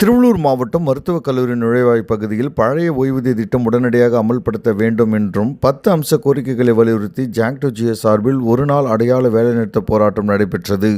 திருவள்ளூர் மாவட்டம் மருத்துவக் கல்லூரி நுழைவாய் பகுதியில் பழைய ஓய்வூதிய திட்டம் உடனடியாக அமல்படுத்த வேண்டும் என்றும் பத்து அம்ச கோரிக்கைகளை வலியுறுத்தி ஜாக்டோஜிய சார்பில் ஒருநாள் அடையாள வேலைநிறுத்த போராட்டம் நடைபெற்றது.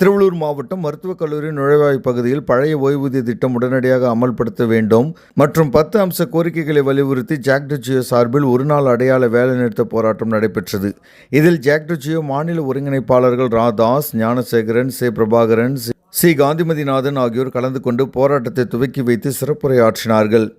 திருவள்ளூர் மாவட்டம் மருத்துவக் கல்லூரி நுழைவாய் பகுதியில் பழைய ஓய்வூதிய திட்டம் உடனடியாக அமல்படுத்த வேண்டும் மற்றும் பத்து அம்ச கோரிக்கைகளை வலியுறுத்தி ஜாக்டோஜியோ சார்பில் ஒருநாள் அடையாள வேலைநிறுத்த போராட்டம் நடைபெற்றது. இதில் ஜாக்டோஜியோ மாநில ஒருங்கிணைப்பாளர்கள் ராதாஸ் ஞானசேகரன் சே. பிரபாகரன் சி- காந்திமதிநாதன் ஆகியோர் கலந்து கொண்டு போராட்டத்தை துவக்கி வைத்து சிறப்புரையாற்றினார்கள்.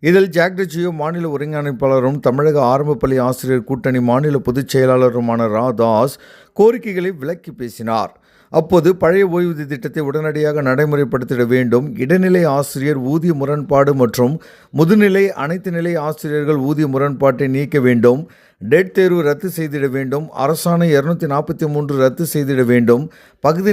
இதில் ஜாக்டஜியோ மாநில ஒருங்கிணைப்பாளரும் தமிழக ஆரம்பப்பள்ளி ஆசிரியர் கூட்டணி மாநில பொதுச் செயலாளருமான ரா. தாஸ் கோரிக்கைகளை விளக்கி பேசினார். அப்போது பழைய ஓய்வூதிய திட்டத்தை உடனடியாக நடைமுறைப்படுத்திட வேண்டும். இடைநிலை ஆசிரியர் ஊதிய முரண்பாடு மற்றும் முதுநிலை அனைத்து நிலை ஆசிரியர்கள் ஊதிய முரண்பாட்டை நீக்க வேண்டும். டெட் தேர்வு ரத்து செய்திட வேண்டும். அரசாணை இருநூத்தி நாற்பத்தி மூன்று ரத்து செய்திட வேண்டும். பகுதி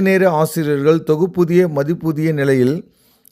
நேர ஆசிரியர்கள் தொகுப்புதிய மதிப்புதிய நிலையில்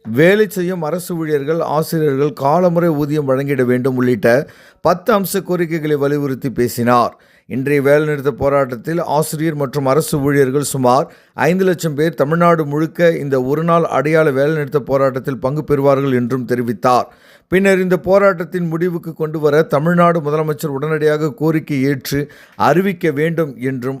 வேலை செய்யும் அரசு ஊழியர்கள் ஆசிரியர்கள் காலமுறை ஊதியம் வழங்கிட வேண்டும் உள்ளிட்ட பத்து அம்ச கோரிக்கைகளை வலியுறுத்தி பேசினார். இன்றைய வேலைநிறுத்த போராட்டத்தில் ஆசிரியர் மற்றும் அரசு ஊழியர்கள் சுமார் ஐந்து லட்சம் பேர் தமிழ்நாடு முழுக்க இந்த ஒருநாள் அடையாள வேலைநிறுத்த போராட்டத்தில் பங்கு பெறுவார்கள் என்றும் தெரிவித்தார். பின்னர் இந்த போராட்டத்தின் முடிவுக்கு கொண்டு வர தமிழ்நாடு முதலமைச்சர் உடனடியாக கோரிக்கை ஏற்று அறிவிக்க வேண்டும் என்றும்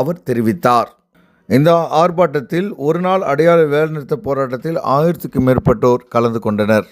அவர் தெரிவித்தார். இந்த ஆர்ப்பாட்டத்தில் ஒருநாள் அடையாள வேலைநிறுத்த போராட்டத்தில் ஆயிரத்துக்கு மேற்பட்டோர் கலந்து கொண்டனர்.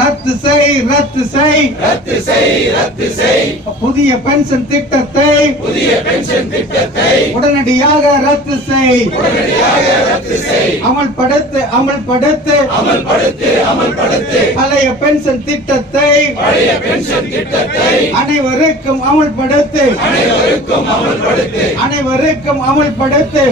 ரத்து செய் ரத்து செய். ரத்து செய் ரத்து செய். புதிய பென்ஷன் திட்டத்தை புதிய பென்ஷன் திட்டத்தை உடனடியாக ரத்து செய். உடனடியாக ரத்து செய். அமல்படுத்து அமல்படுத்து. அமல்படுத்து அமல்படுத்து. பழைய பென்ஷன் திட்டத்தை பழைய பென்ஷன் திட்டத்தை அனைவருக்கும் அமல்படுத்து. அனைவருக்கும் அமல்படுத்து. அனைவருக்கும் அமல்படுத்து.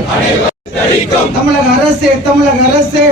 தமிழக அரசு தமிழக அரசு.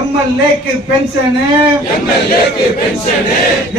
எம்எல்ஏக்கு பென்ஷனு.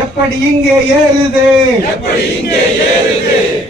எப்படி இங்கே ஏறுது?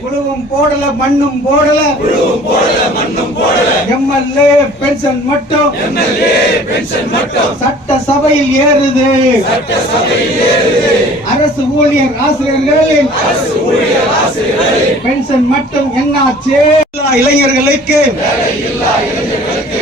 குழுவும் போடல மண்ணும் போடல. எம்எல்ஏ பென்ஷன் மட்டும். சட்ட சபையில் ஏறுது. அரசு ஊழியர் ஆசிரியர்களின் பென்ஷன் மட்டும் என்னாச்சு? இளைஞர்களுக்கு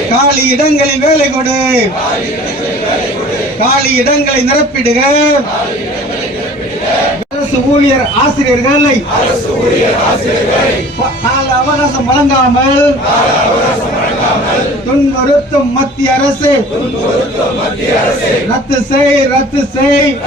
காலி இடங்களில் வேலை கொடு. காலி இடங்களை நிரப்பிடுக. அரசு ஊழியர் ஆசிரியர்களை கால அவகாசம் வழங்காமல் துன்புறுத்தும் மத்திய அரசு. ரத்து செய் ரத்து செய்.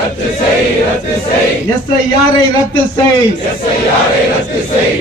எஸ்ஐஆரை ரத்து செய்.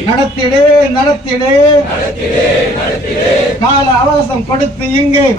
நடத்திடு நடத்திடு. கால அவகாசம் கொடுத்து இங்கு.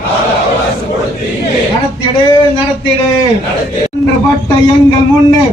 நடத்திடு நடத்திடு. ஒன்றுபட்ட எங்கள் முன்னே.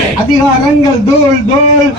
அதிகாரங்கள் தூள் தூள்.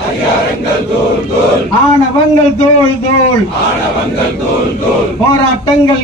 ஆணவங்கள் தூள் தூள். போராட்டங்கள்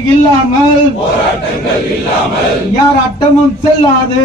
இல்லாமல் யாராட்டமும் செல்லாது.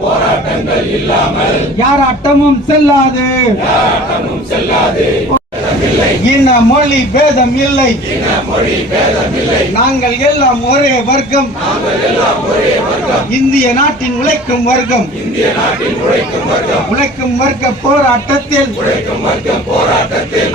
போராட்டங்கள் இல்லாமல் யாராட்டமும் செல்லாது. இன மொழி பேதம் இல்லை. நாங்கள் எல்லாம் ஒரே வர்க்கம். இந்திய நாட்டின் உழைக்கும் வர்க்கம். உழைக்கும் வர்க்க போராட்டத்தில்.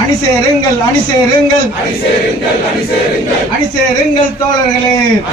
அணிசேருங்கள் அணிசேருங்கள். அணிசேருங்கள் தோழர்களே.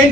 ஏன்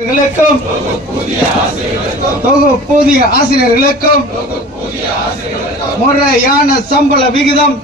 ஆசிரியர்களுக்கும் தொகுப்பூதிய ஆசிரியர்களுக்கும் முறையான சம்பள விகிதம்.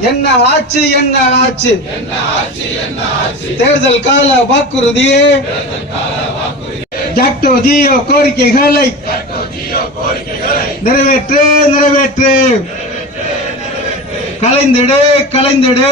என்ன ஆச்சு என்ன ஆச்சு? தேர்தல் கால வாக்குறுதியே. ஜாக்டோ ஜியோ கோரிக்கைகளை நிறைவேற்று நிறைவேற்று. கலைந்திடு கலைந்திடு.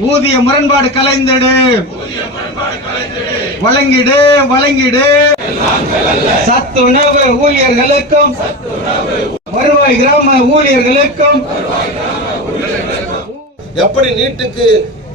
ஊதிய முரண்பாடு கலைந்திடு. வழங்கிடு வழங்கிடு. சத்துணவு ஊழியர்களுக்கும் வருவாய் கிராம ஊழியர்களுக்கும். எப்படி நீட்டுக்கு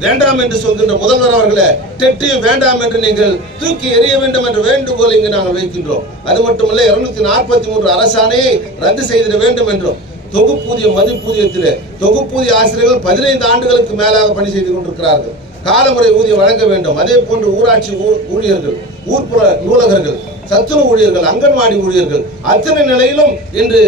வேண்டாம் என்று சொல்கின்ற முதல்வர் அவர்களே டெட்டையும் வேண்டாம் என்று நீங்கள் தூக்கி எறிய வேண்டும் என்ற வேண்டுகோள் இங்கு நாங்கள் வைக்கின்றோம். அது மட்டுமல்ல இருநூத்தி நாற்பத்தி மூன்று அரசாணையை ரத்து செய்திட வேண்டும் என்றும் தொகுப்பூதிய மதிப்பூதியத்திலே தொகுப்பூதிய ஆசிரியர்கள் பதினைந்து ஆண்டுகளுக்கு மேலாக பணி செய்து கொண்டிருக்கிறார்கள். காலமுறை ஊதியம் வழங்க வேண்டும். அதே போன்று ஊராட்சி ஊழியர்கள் ஊர்ப்புற நூலகர்கள் சத்துணவு ஊழியர்கள் அங்கன்வாடி ஊழியர்கள் அத்தனை நிலையிலும் இன்று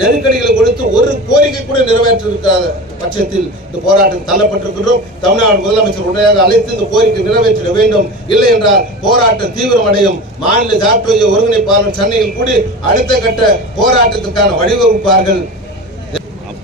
நெருக்கடிகளை கொடுத்து ஒரு கோரிக்கை கூட நிறைவேற்றிருக்காத பட்சத்தில் இந்த போராட்டம் தள்ளப்பட்டிருக்கின்றோம். தமிழ்நாடு முதலமைச்சர் உடனடியாக அழைத்து இந்த கோரிக்கை நிறைவேற்றிட வேண்டும். இல்லை என்றால் போராட்டம் தீவிரமடையும். மாநில ஜாப்டோஜி ஒருங்கிணைப்பாளர் சென்னையில் கூடி அடுத்த கட்ட போராட்டத்திற்கான வழிவகுப்பார்கள்.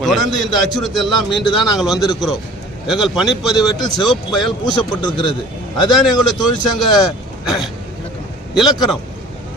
தொடர்ந்து இந்த அச்சுறுத்தல் எல்லாம் மீண்டு தான் நாங்கள் வந்திருக்கிறோம். எங்கள் பணிப்பதிவேட்டில் சிவப்பு மயல் பூசப்பட்டிருக்கிறது. அதுதான் எங்களுடைய தொழிற்சங்க இலக்கணம்.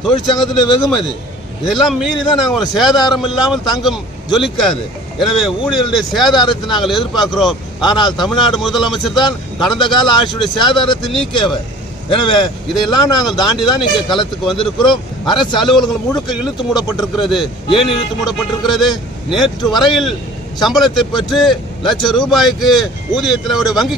தொழிற்சங்கத்துடைய வெகுமதி. இதெல்லாம் மீறி தான் நாங்கள் ஒரு சேதாரம் இல்லாமல் தங்கம் ஜொலிக்காது. எனவே ஊழியர்களுடைய சேதாரத்தை நாங்கள் எதிர்பார்க்கிறோம். ஆனால் தமிழ்நாடு முதலமைச்சர் தான் கடந்த கால ஆட்சியுடைய சேதாரத்தை நீக்கியவர். எனவே இதையெல்லாம் நாங்கள் தாண்டி தான் இங்கே களத்துக்கு வந்திருக்கிறோம். அரசு அலுவலகங்கள் முழுக்க இழுத்து மூடப்பட்டிருக்கிறது. ஏன் இழுத்து மூடப்பட்டிருக்கிறது? நேற்று வரையில் சம்பளத்தை பெற்று லட்சம் ரூபாய்க்கு ஊதியத்தில் ஒரு வங்கி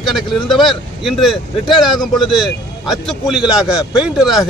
கணக்கில் இருந்தவர் இன்று ரிட்டையர்ட் ஆகும் பொழுது அத்துக்கூலிகளாக பெயிண்டராக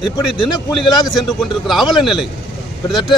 இப்படி தினக்கூலிகளாக சென்று கொண்டிருக்கிற அவல நிலை. கிட்டத்தட்ட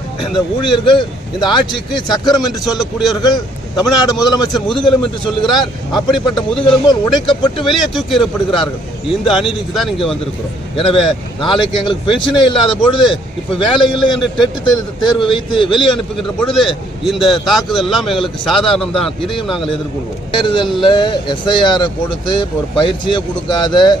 இந்த ஊழியர்கள் இந்த ஆட்சிக்கு சக்கரம் என்று சொல்லக்கூடியவர்கள் தமிழ்நாடு முதலமைச்சர் முதுகெலும் என்று சொல்லுகிறார். அப்படிப்பட்ட முதுகெலும்போல் உடைக்கப்பட்டு வெளியே தூக்கி எறியப்படுகிறார்கள். இந்த அநீதிக்கு தான் இங்கே வந்திருக்கிறோம். எனவே நாளைக்கு எங்களுக்கு பென்ஷனே இல்லாத பொழுது இப்போ வேலை இல்லை என்று டெட்டு தேர்வு- தேர்வு வைத்து வெளியே அனுப்புகின்ற பொழுது இந்த தாக்குதல் எல்லாம் எங்களுக்கு சாதாரணம் தான். இதையும் நாங்கள் எதிர்கொள்வோம். தேர்தலில் எஸ்ஐஆரை கொடுத்து ஒரு பயிற்சியே கொடுக்காத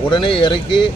உடனே இறக்கி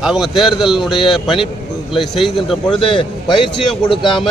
அவங்க தேர்தலினுடைய பணி பணிகளை செய்கின்ற பொழுது பயிற்சியும் கொடுக்காம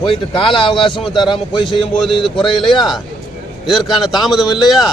போயிட்டு கால அவகாசமும் தராமல் போய் செய்யும்போது இது குறையிலையா இதற்கான தாமதம் இல்லையா?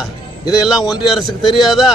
இதையெல்லாம் ஒன்றிய அரசுக்கு தெரியாதா?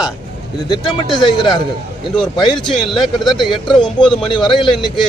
இது திட்டமிட்டு செய்கிறார்கள். இன்று ஒரு பயிற்சியும் இல்லை. கிட்டத்தட்ட எட்டரை ஒன்பது மணி வரையில் இன்னைக்கு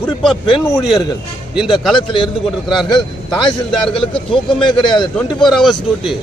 குறிப்பாக பெண் ஊழியர்கள் இந்த களத்தில் இருந்து கொண்டிருக்கிறார்கள். தாசில்தார்களுக்கு தூக்கமே கிடையாது. டுவெண்ட்டி ஃபோர் ஹவர்ஸ் டியூட்டி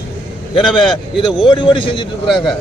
எனவே இதை ஓடி ஓடி செஞ்சுட்டு இருக்கிறாங்க.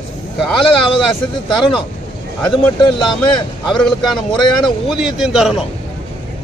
கால அவகாசத்தை தரணும். அது மட்டும் இல்லாமல் அவர்களுக்கான முறையான ஊதியத்தையும் தரணும்.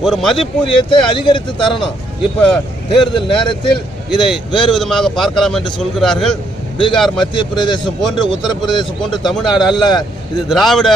ஒரு மதிப்பூதியத்தை அதிகரித்து தரணும். இப்போ தேர்தல் நேரத்தில் இதை வேறு விதமாக பார்க்கலாம் என்று சொல்கிறார்கள். பீகார் மத்திய பிரதேசம் போன்று உத்தரப்பிரதேசம் போன்று தமிழ்நாடு அல்ல. இது திராவிட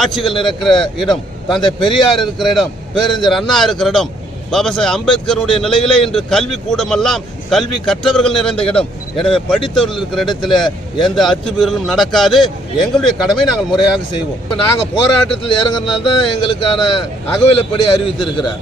ஆட்சிகள் இருக்கிற இடம். தந்தை பெரியார் இருக்கிற இடம் பேரறிஞர் அண்ணா இருக்கிற இடம். பாபா சாஹேப் அம்பேத்கருடைய நிலையிலே இன்று கல்வி கூடமெல்லாம் கல்வி கற்றவர்கள் நிறைந்த இடம். எனவே படித்தவர்கள் இருக்கிற இடத்துல எந்த அத்துமீறலும் நடக்காது. எங்களுடைய கடமை நாங்கள் முறையாக செய்வோம். இப்போ நாங்கள் போராட்டத்தில் இறங்குறதுனால தான் எங்களுக்கான அகவிலைப்படி அறிவித்திருக்கிறார்.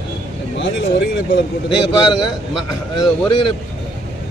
மாநில ஒருங்கிணைப்பாளர் கூட்டத்தில் நீங்க பாருங்க. ம- அஹ் ஒருங்கிணை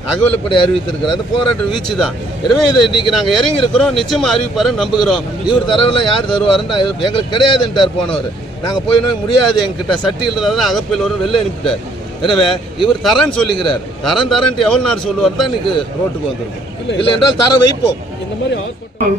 அகவலைப்படி அறிவித்திருக்கிறார். அந்த போராட்ட வீச்சு தான் எனவே இதை இன்னைக்கு நாங்கள் இறங்கி இருக்கிறோம் நிச்சயமா அறிவிப்பாருன்னு நம்புகிறோம். இவர் தரவெல்லாம் யார் தருவாருன்னு எங்களுக்கு கிடையாதுன்ட்டார் போனவர். நாங்கள் போயினோம் முடியாது எங்ககிட்ட சட்டி தான் அகப்பில் வரும் வெளில அனுப்பிட்டார். எனவே இவர் தரேன்னு சொல்லிக்கிறார் தரேன் தரேன்ட்டு எவ்வளோ நேரம் சொல்லுவார் தான் இன்னைக்கு ரோட்டுக்கு வந்திருக்கோம் இல்லை என்றால் தர வைப்போம். இந்த மாதிரி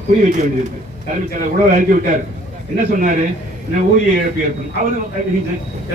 புரிய வைக்க வேண்டியிருக்கு தலைமைச் செயலர் கூட அறிக்கை விட்டார். என்ன சொன்னாரு? என்ன ஊதிய இழப்பு ஏற்படும். அவர்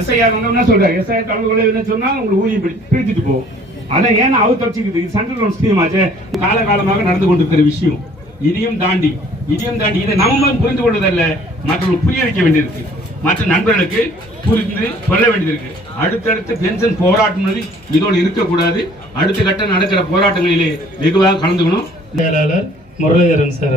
எஸ்ஐஆர் என்ன சொல்றாரு. எஸ்ஐஆர் கலந்து கொள்ள என்ன சொன்னா உங்களுக்கு ஊதியம் பிரிச்சுட்டு போகும் அதை ஏன் அவர் தப்பிச்சுக்குது இது சென்ட்ரல் லோன் ஸ்கீம் ஆச்சே. காலகாலமாக நடந்து கொண்டிருக்கிற விஷயம். இதையும் தாண்டி இதையும் தாண்டி இதை நம்ம புரிந்து கொள்வதல்ல. மற்றவங்களுக்கு புரிய வைக்க வேண்டியிருக்கு மற்ற நண்பர்களுக்கு புரிந்து சொல்ல வேண்டியிருக்கு அடுத்தடுத்து பென்ஷன் போராட்டம் என்பது இதோடு இருக்கக்கூடாது. அடுத்த கட்ட நடக்கிற போராட்டங்களிலே வெகுவாக கலந்துக்கணும். செயலாளர் முரளிதரன் சார்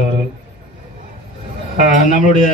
அவர்கள். நம்மளுடைய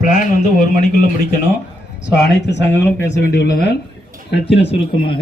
பிளான் வந்து ஒரு மணிக்குள்ளே முடிக்கணும். ஸோ அனைத்து சங்கங்களும் பேச வேண்டியுள்ளதால் ரத்தின சுருக்கமாக.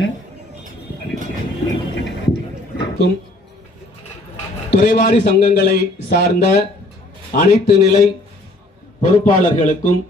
க்கும் துறைவாரி சங்கங்களை சார்ந்த அனைத்து நிலை பொறுப்பாளர்களுக்கும்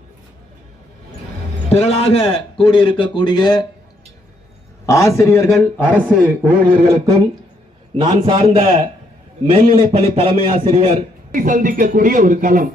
திரளாக கூடியிருக்கக்கூடிய ஆசிரியர்கள் அரசு ஊழியர்களுக்கும் நான் சார்ந்த மேல்நிலைப்பள்ளி தலைமை ஆசிரியர் சந்திக்கக்கூடிய ஒரு களம்.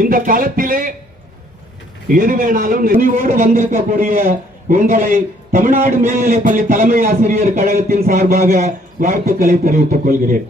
இந்த களத்திலே எது வேணாலும் நினைவோடு வந்திருக்கக்கூடிய உங்களை தமிழ்நாடு மேல்நிலைப்பள்ளி தலைமை ஆசிரியர் கழகத்தின் சார்பாக வாழ்த்துக்களை தெரிவித்துக் கொள்கிறேன்.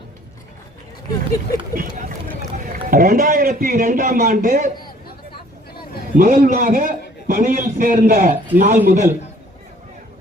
இரண்டாயிரத்தி இரண்டாம் ஆண்டு முதல்வராக பணியில் சேர்ந்த நாள் முதல்.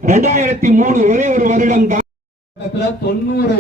இரண்டாயிரத்தி மூணு ஒரே ஒரு வருடம் தான். தொண்ணூறு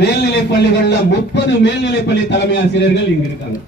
மேல்நிலை பள்ளிகள்ல முப்பது மேல்நிலை பள்ளி தலைமை ஆசிரியர்கள் இங்க இருக்காங்க.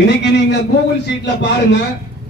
இன்னைக்கு நீங்க கூகுள் ஷீட்ல பாருங்க.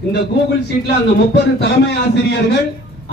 இந்த கூகுள் ஷீட்ல அந்த முப்பது தலைமை ஆசிரியர்கள்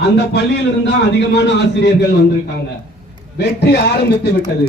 அந்த பள்ளியில் இருந்தா அதிகமான ஆசிரியர்கள் வந்திருக்காங்க. வெற்றி ஆரம்பித்து விட்டது.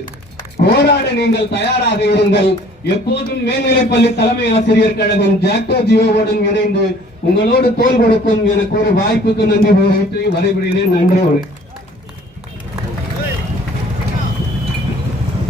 போராட நீங்கள் தயாராக இருங்கள். எப்போதும் மேல்நிலைப்பள்ளி தலைமை ஆசிரியர் கழகம் ஜாக்டோ ஜியோவுடன் இணைந்து உங்களோடு தோல் கொடுக்கும் எனக்கு ஒரு வாய்ப்புக்கு நன்றி தெரிவித்து வரைபடுகிறேன் நன்றி வணக்கம்.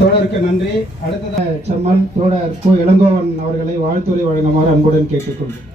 தோழருக்கு நன்றி. அடுத்ததாக செம்மல் தோழர் கு. இளங்கோவன் அவர்களை வாழ்த்துறை வழங்குமாறு அன்புடன் கேட்டுக்கொள்கிறேன்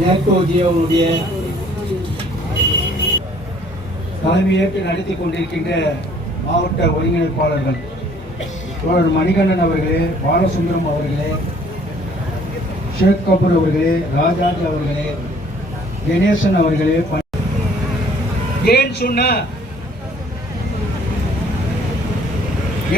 ஜாக்டோ ஜியோவுடைய தலைமையேற்று நடத்தி கொண்டிருக்கின்ற மாவட்ட ஒருங்கிணைப்பாளர்கள் தோழர் மணிகண்டன் அவர்களே பாலசுந்தரம் அவர்களே ஷேக் கபூர் அவர்களே ராஜாஜி அவர்களே கணேசன் அவர்களே ஏன் சொன்ன?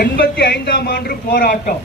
எண்பத்தி ஐந்தாம் ஆண்டு போராட்டம்.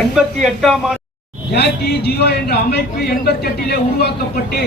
எண்பத்தி எட்டாம் ஆண்டு ஜாட்டி ஜியோ என்ற அமைப்பு எண்பத்தி எட்டிலே உருவாக்கப்பட்டு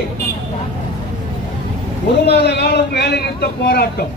ஒரு மாத காலம் வேலை நிறுத்த போராட்டம்.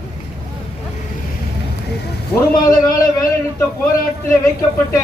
ஒரு மாத கால வேலை நிறுத்த போராட்டத்தில் வைக்கப்பட்ட